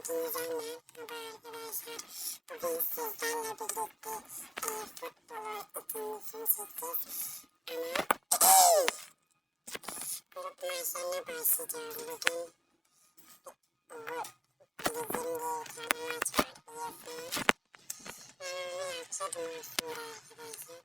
Hepinize merhaba arkadaşlar. Bugün sizlerle birlikte e, futbolu ısınmışım çekeceğiz. Ama grup maçlarına başlayacağız bugün. Bu bizim de maç var biliyorsunuz. Ben onu yapacağım şimdi arkadaşlar.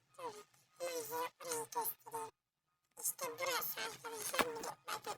Göstereyim. İşte burası arkadaşlar. Bakın.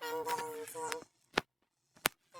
Ben de.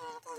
Evet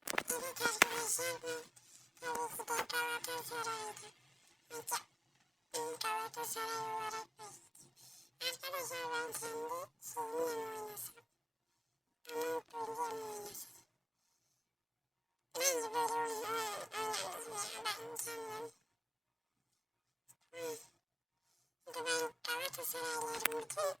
Tweet.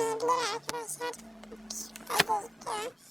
Yetmeyebilir arkadaşlar. Hadi gidiyor. Hmm,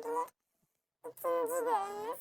yetmeyebilir. İkinci günümüz.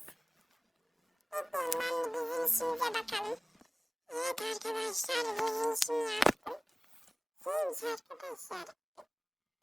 Lütfen ben de bizim işimize bakalım. Evet arkadaşlar bizim işimi yaptım. Siz arkadaşlar.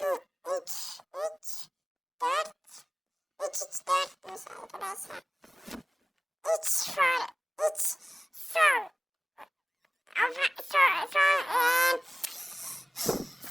3, 3, 4, 3, 3, 4'müş arkadaşlar. 3 for, 3 sol. Sol, sol, sol,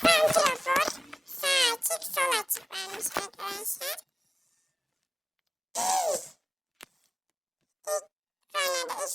santrafor. Sağ açık, sol açık varmış arkadaşlar. Sonra da üç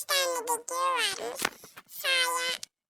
tane de diyor varmış. Sağa,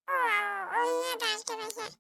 o, oynuyordu arkadaşlar.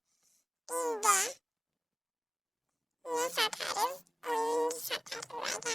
Biz de ne satarız? Oyuncu satar burada.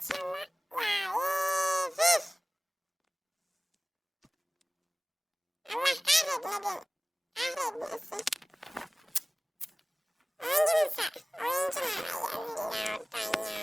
Sonra live. Allah kahretmedim. Kahretmesin. Oyuncu mu sen? Oyuncu mu? Ay oradan ya.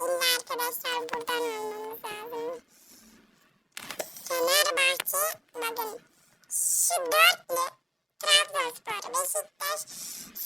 İlla arkadaşlar buradan almamız lazım. Fenerbahçe bakın şu dörtlü Trabzonspor, Beşiktaş,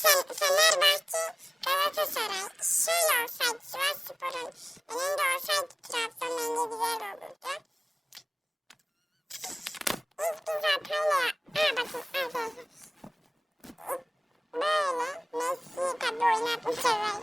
Fen Fenerbahçe, Galatasaray şöyle olsaydı Sivasspor'un önünde olsaydı Trabzon bence güzel olurdu. İlk güzel payla, aa bakın arkadaşlar. Böyle Messi tabi oynatmış evvel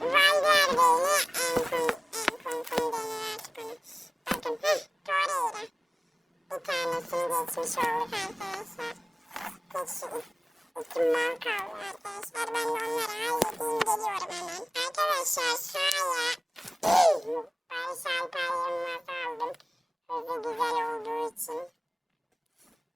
Valverde'yle Enkun, Enkun deniyor artık onu. Bakın heh Torreira. Bir tanesini geçmiş olduk arkadaşlar. Şu iki kaldı arkadaşlar. Ben de onları halledeyim geliyorum hemen. Arkadaşlar sağla Barış Alper Yılmaz aldım. Hızı güzel olduğu için.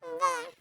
Ve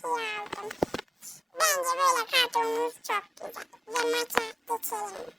şey aldım. Bence böyle kadromuz çok güzel. Ve maça geçelim.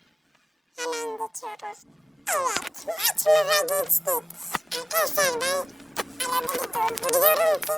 Evet, maçımıza geçtik. Arkadaşlar ben arabada durduruyorum ki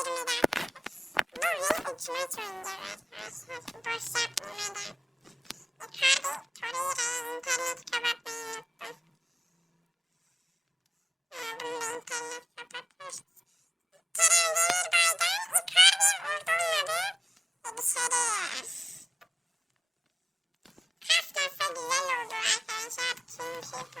Çünkü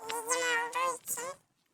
bu bizim olduğu için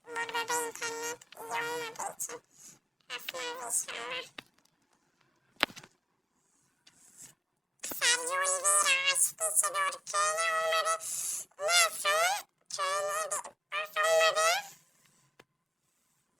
burada da internet iyi olmadığı için kasmaz inşallah. Sergio Oliveira açtı içe doğru. Köyne olmadı. Nelson. Köyne de olmadı.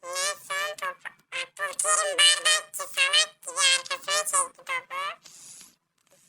Nelson topu. Abdülkerim Bardakçı Samet'ti. Arkasına çekti topu.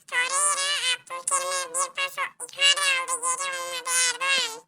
Torreira Abdülkerim'e bir pas Icardi aldı. Geri olmadı Erdoğan.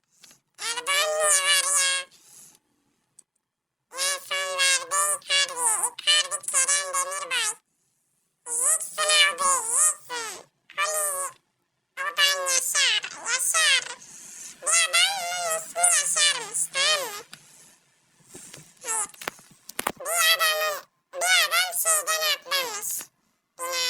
Erdoğan niye var ya? Nelson verdi Icardi. Icardi Kerem Demirbay. Yiğitsin abi yiğitsin. Holly. Oradan Yaşar. Yaşar. Bu adamın ismi Yaşar'mış tamam mı? Evet. Bu adamın, bu adam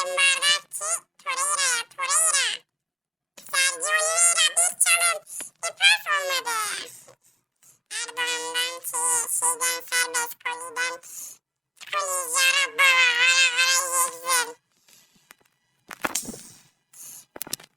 Abdülkerim Bardakçı. Torreira Torreira. Sergio Oliveira bir çalım. Bir pas olmadı. Erdoğan'dan şey, şeyden serbest koliden. Koli yara baba ara ara gezdim.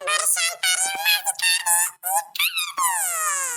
Barış Alper Yılmaz Icardi. Icardi.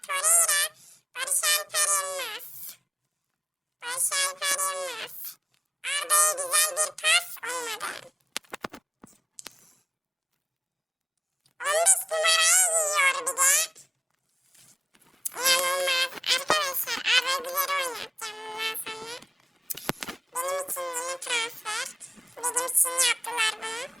olduğu için yaptılar bunu.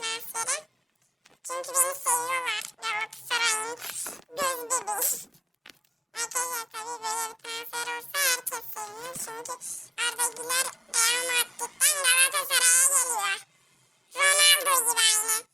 Nansiyere. Çünkü beni seviyorlar. Galatasaray'ın göz bebeği. Arkadaşlar tabii böyle bir transfer olsa herkes sevinir. Çünkü Arda Güler Real Madrid'den Galatasaray'a geliyor. Ronaldo gibi aynı.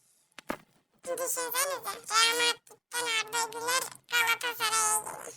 Düşünsenize Real Madrid'den Arda Güler Galatasaray'a geliyor.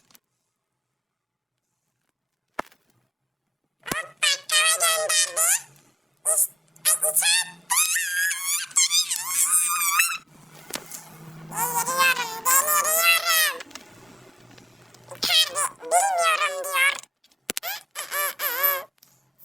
Hop bakkala gönderdi. İşte Azıcık. Deliriyorum, deliriyorum. Kendi bilmiyorum diyor.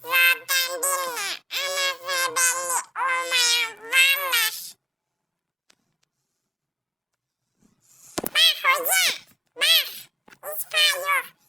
Zaten bilme. Anası belli olmayan varlar. Bak hoca. Bak. İspanyol.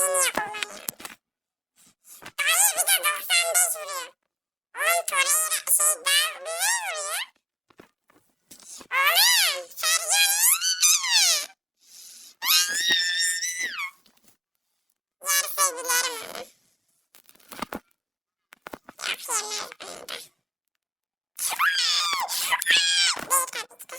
Tchau, tchau.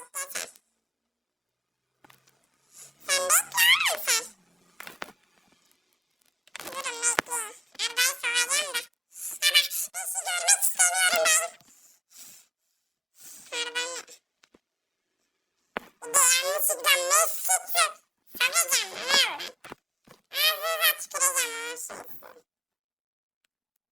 what the fuck?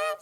Tut.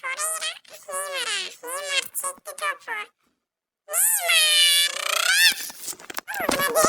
Torreira. Neymar'a. Neymar çekti topu. Neymar. Vurmadı.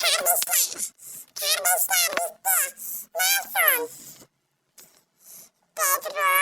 Kardeşler. Kardeşler bitti. Nelson. Pedro.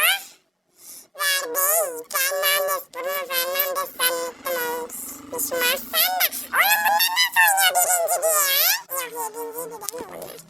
Verdi. Fernandes. Bruno Fernandes sen mutlu olmuş. Müslüman sen de. Oğlum bunlar nasıl oynuyor birinci diye? Yok yedinciydi değil mi bunlar?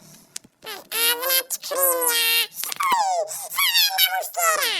Ben ağzına tüküreyim ya. Oy, Fernanda Muslera.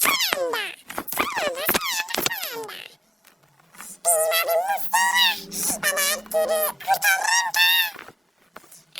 Fernanda. Fernanda, Fernanda, Fernanda. Bizim adım Muslera. Bana attırı kurtarırım da.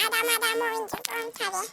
Adam adam oyuncu. On tabii.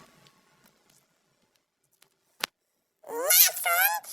Nelson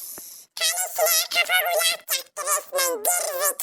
kalesine kafa golü atacaktı resmen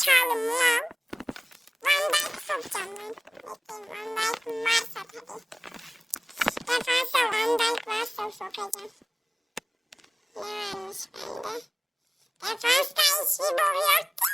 gerizekalı mal. Van Dijk sokacağım. Bekleyin Van Dijk varsa tabii. Defansa Van Dijk varsa sokacağım. Ne varmış bende? Defansta hiçbir yok ki.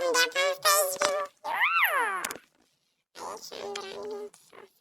Oğlum defansta hiçbir bok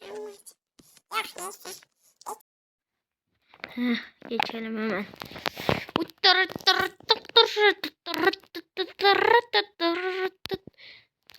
yok. Yok neyse. Geçelim hemen.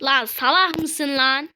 Lan salak mısın lan?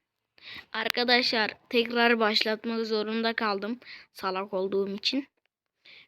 Arkadaşlar tekrar başlatmak zorunda kaldım. Salak olduğum için.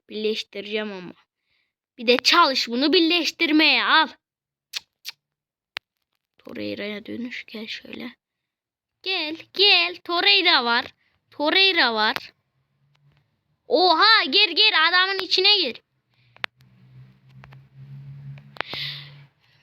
Birleştireceğim ama. Bir de çalış bunu birleştirmeye al. Torreira'ya dönüş gel şöyle. Gel gel Torreira var. Torreira var. Oha gir gir adamın içine gir.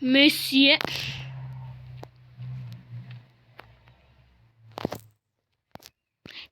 Messi.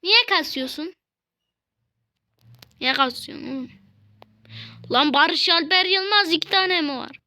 Niye kasıyorsun? Niye kasıyorsun? Lan Barış Alper Yılmaz iki tane mi var?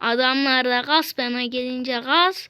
Adamlar da gaz bana gelince gaz.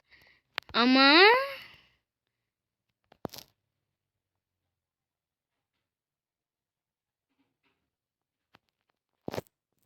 Ama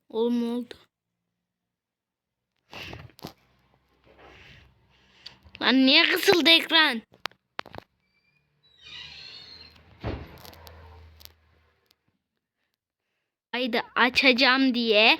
Oğlum oldu. Lan niye kısıldı ekran? Haydi açacağım diye.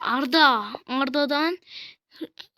Arda. Arda'dan.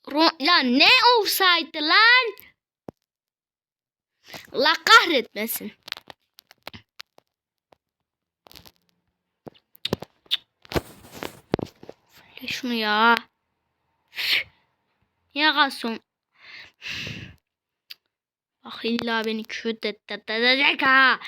Ro- ya ne offside lan? Allah kahretmesin. Şöyle şunu ya. Ya kalsın. Bak illa beni küt edecek ha.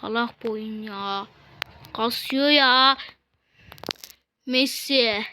Salak boyun ya. Kasıyor ya. Messi.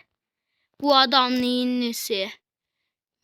Bu adam neyin nesi?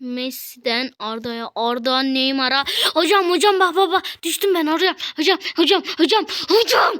Messi'den Arda'ya, Arda'dan Neymar'a. Hocam hocam bak bak düştüm ben oraya. Hocam hocam hocam hocam.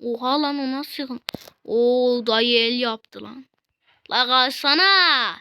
Oha lan o nasıl? Oo dayı el yaptı lan. La koşsana.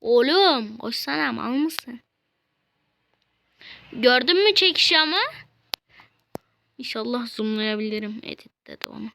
Oğlum koşsana mal mısın? Gördün mü çekişi ama? İnşallah zoomlayabilirim editte de onu.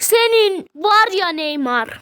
Senin var ya Neymar.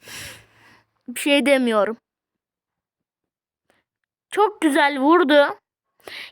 Bir şey demiyorum. Çok güzel vurdu.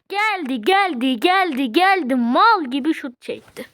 Geldi geldi geldi geldi mal gibi şut çekti.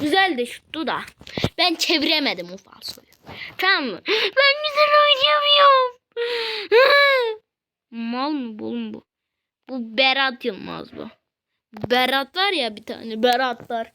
Güzel de şuttu da. Ben çeviremedim o falsoyu. Tamam mı? Ben güzel oynayamıyorum. mal mı bu? Bu Berat Yılmaz bu. Berat var ya bir tane Berat var.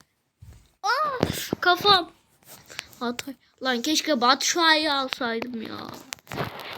Aa, kafam. Hatay. Lan keşke Batu Şuay'ı alsaydım ya.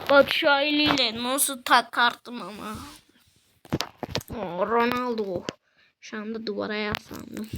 Batu Şuay'liyle nasıl takardım ama. Ronaldo. Şu anda duvara yaslandım.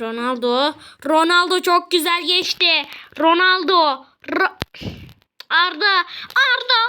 Ronaldo. Ronaldo çok güzel geçti. Ronaldo. Ro- Arda. Arda.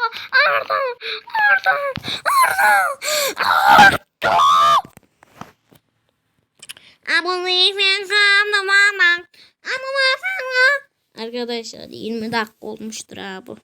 Arda. Arda. Arda. Arda. I believe in come the woman. I'm a Arkadaşlar 20 dakika olmuştur ha bu.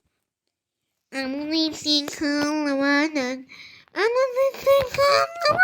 I believe in come the. I believe in come the.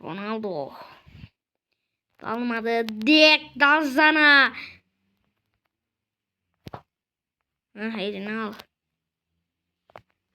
Ronaldo. Kalmadı. Direkt dalsana. Ha, elini al.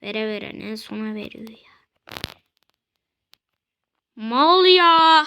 Vere vere ne sona veriyor ya. Mal ya.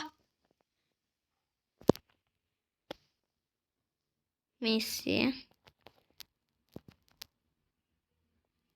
Messi.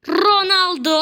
Ronaldo.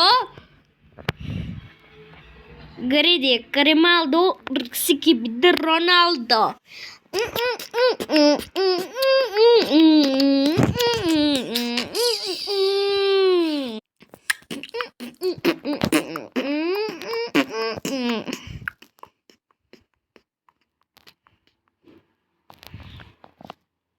Gridi, Grimaldo, Skibidi, Ronaldo.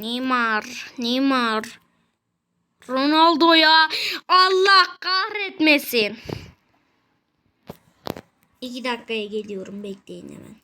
Neymar, Neymar. Ronaldo ya. Allah kahretmesin. İki dakikaya geliyorum. Bekleyin hemen.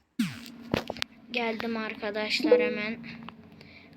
Geldim arkadaşlar hemen.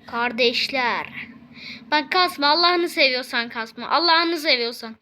Kardeşler. Bak kasma. Allah'ını seviyorsan kasma. Allah'ını seviyorsan.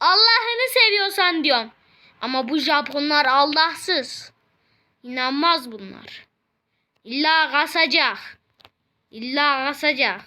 Allah'ını seviyorsan diyorum. Ama bu Japonlar Allahsız. İnanmaz bunlar. İlla kasacak. İlla kasacak.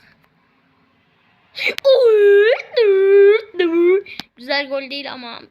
Güzel gol değil ama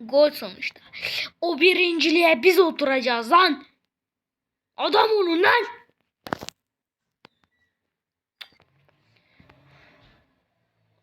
gol sonuçta. O birinciliğe biz oturacağız lan. Adam olun lan.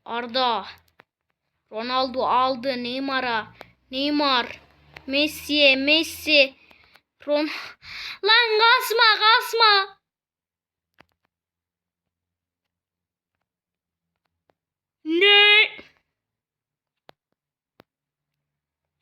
Arda. Ronaldo aldı Neymar'a. Neymar. Messi'ye Messi. Ron Lan kasma kasma. Ne?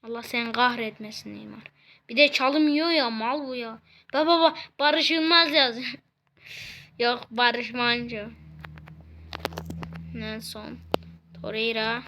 Allah sen kahretmesin Neymar. Bir de çalım yiyor ya mal bu ya. Baba baba Barış Yılmaz yaz. Yok Barış Manço. Nelson. Torreira.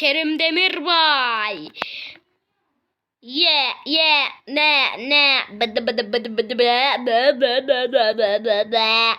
Kerim Demirbay. Yeah yeah ne ne bıdı bıdı bıdı bıdı bı bı bı bı bı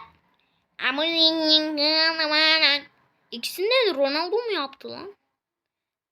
bı. İkisini de Ronaldo mu yaptı lan?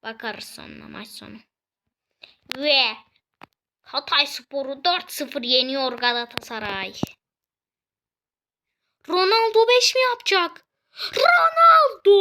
Bakarız sonra maç sonu. Ve Hatay Sporu 4-0 yeniyor Galatasaray. Ronaldo 5 mi yapacak? Ronaldo!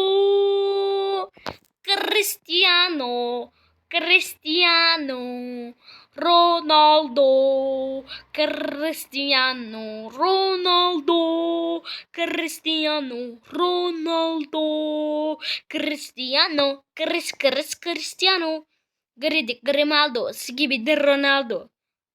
Cristiano! Cristiano! Ronaldo! Cristiano! Ronaldo! Cristiano! Ronaldo! Cristiano! Chris Chris Cristiano! Gridi Grimaldo! Gibi de Ronaldo!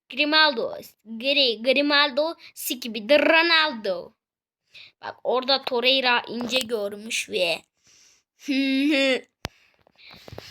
Grimaldo! Gri Grimaldo! Gibi de Ronaldo! Bak orada Torreira ince görmüş ve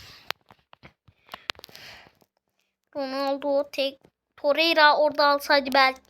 Ronaldo tek Torreira orada alsaydı belki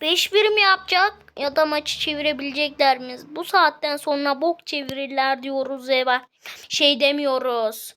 5-1 mi yapacak ya da maçı çevirebilecekler mi? Bu saatten sonra bok çevirirler diyoruz eve. Şey demiyoruz.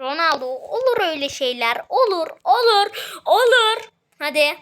Ronaldo olur öyle şeyler. Olur, olur, olur. Hadi.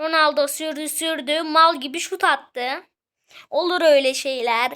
Ronaldo sürdü sürdü. Mal gibi şut attı. Olur öyle şeyler.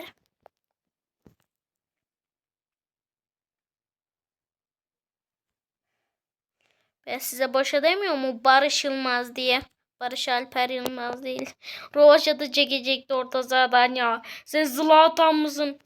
Ben size boşa demiyor mu Barış Yılmaz diye. Barış Alper Yılmaz değil. Rovaşatı çekecekti orta sahadan ya. Sen Zlatan mısın?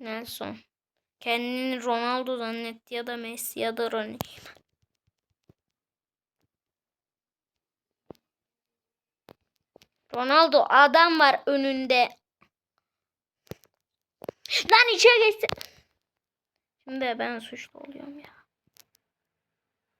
Nelson. Kendini Ronaldo zannetti ya da Messi ya da Ronaldo. Ronaldo adam var önünde. Lan içeri geçti. Şimdi ben suçlu oluyorum ya.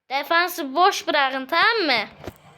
Defansı boş bırakın tamam mı?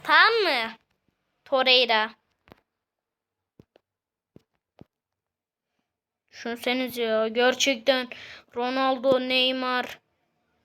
Tamam mı? Torreira. Düşünseniz ya gerçekten Ronaldo, Neymar,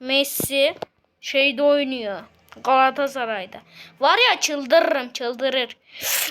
Messi şeyde oynuyor. Galatasaray'da. Var ya çıldırırım çıldırır.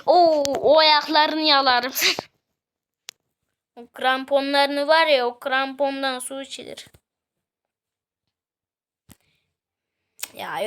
Oo, o ayaklarını yalarım. o kramponlarını var ya o krampondan su içilir. Ya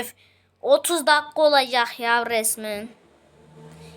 öf. 30 dakika olacak ya resmen.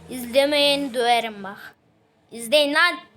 İzlemeyeni döverim bak. İzleyin lan.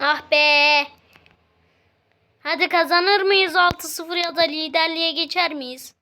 Ah be. Hadi kazanır mıyız 6-0 ya da liderliğe geçer miyiz?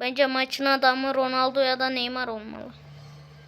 Bence maçın adamı Ronaldo ya da Neymar olmalı.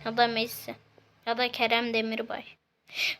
Ya da Messi. Ya da Kerem Demirbay.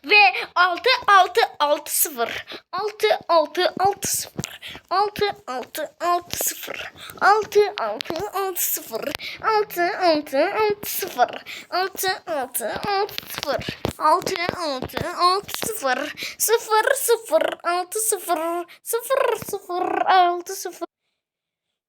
Ve 6 6 6 0 6 6 6 0 6 6 6 0 6 6 6 0 6 6 6 0 6 6 6 0 6 6 6 0 0 0 6 0 0 0 6 0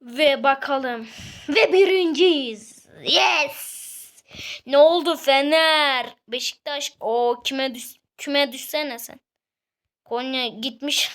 ve bakalım. Ve birinciyiz. Yes. Ne oldu Fener? Beşiktaş. O kime düş küme düşsene sen. Konya gitmiş.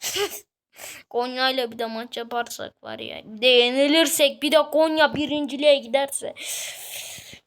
Konya ile bir de maç yaparsak var ya. Bir de yenilirsek bir de Konya birinciliğe giderse.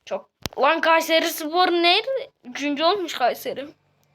Çok. Lan Kayseri Spor nerede? Üçüncü olmuş Kayseri.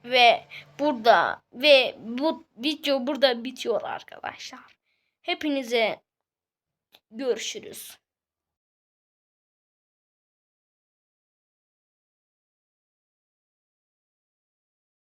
Ve burada ve bu video burada bitiyor arkadaşlar. Hepinize görüşürüz.